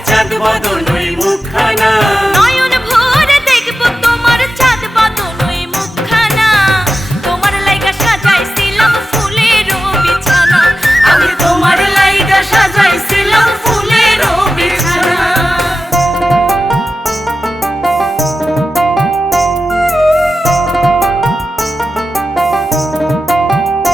চাঁদ বদন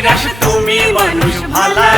রাস তুমি মানুষ ভালা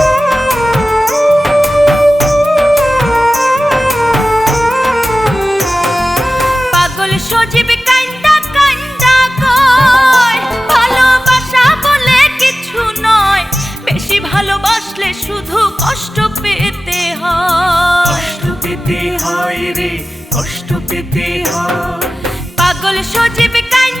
হয় রে কষ্ট পেতে হয়। পাগল সজীব কাঞ্চ